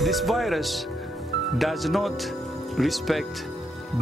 This virus does not respect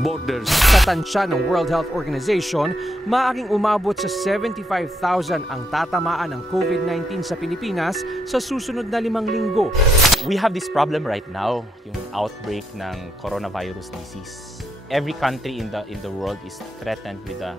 borders. Sa tansya ng World Health Organization, maaaring umabot sa 75,000 ang tatamaan ng COVID-19 sa Pilipinas sa susunod na limang linggo. We have this problem right now, yung outbreak ng coronavirus disease. Every country in the in the world is threatened with a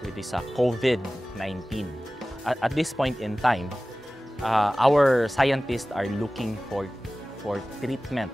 with this uh, COVID-19. At, at this point in time, uh, our scientists are looking for for treatment.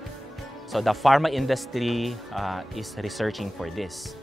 So the pharma industry uh, is researching for this.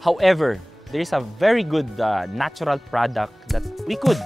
However, there is a very good uh, natural product that we could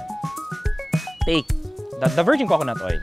take, the, the virgin coconut oil.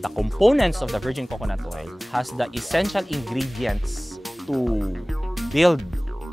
The components of the virgin coconut oil has the essential ingredients to build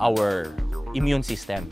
our immune system.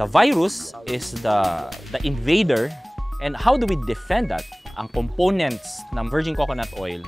The virus is the, the invader and how do we defend that? Ang components ng virgin coconut oil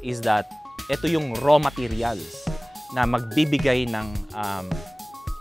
is that ito yung raw materials na magbibigay ng um,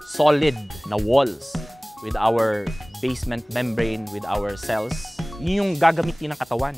solid na walls with our basement membrane, with our cells. Yun yung gagamitin ng katawan.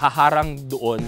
Haharang doon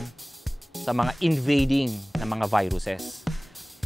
sa mga invading na mga viruses.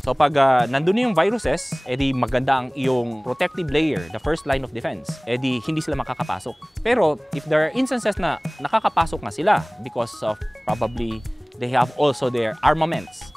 So pag uh, nandun na yung viruses, edi maganda ang iyong protective layer, the first line of defense, edi hindi sila makakapasok. Pero if there are instances na nakakapasok nga sila because of probably they have also their armaments,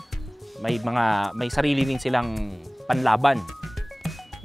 may mga may sarili rin silang panlaban.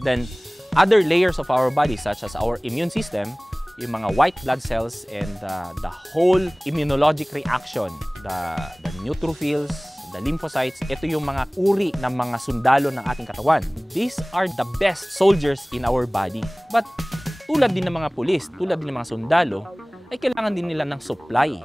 Then other layers of our body such as our immune system, yung mga white blood cells and uh, the whole immunologic reaction, the, the neutrophils, the lymphocytes, ito yung mga uri ng mga sundalo ng ating katawan. These are the best soldiers in our body. But tulad din ng mga pulis, tulad din ng mga sundalo, ay kailangan din nila ng supply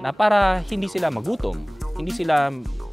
na para hindi sila magutom, hindi sila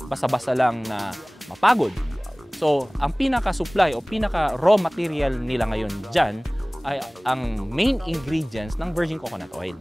basa-basa lang na mapagod. So, ang pinaka-supply o pinaka-raw material nila ngayon dyan ay ang main ingredients ng virgin coconut oil.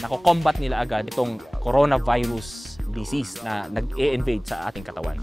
Nako-combat nila agad itong coronavirus disease na nag-e-invade sa ating katawan.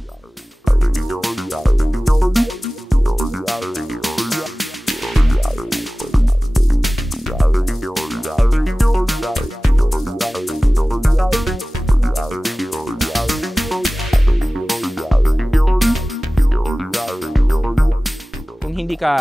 Kung hindi ka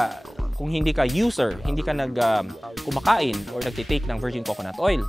kung hindi ka user, hindi ka nag um, kumakain or nagte-take ng virgin coconut oil,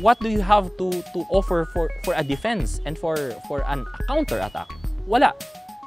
what do you have to to offer for for a defense and for for an counter attack? Wala.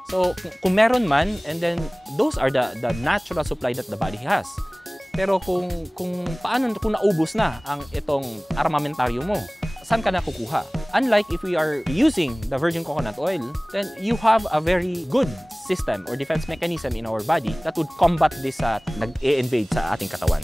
So kung meron man and then those are the the natural supply that the body has. Pero kung kung paano kung naubos na ang itong armamentaryo mo, saan ka na kukuha? Unlike if we are using the virgin coconut oil, then you have a very good system or defense mechanism in our body that would combat this uh, nag-e-invade sa ating katawan.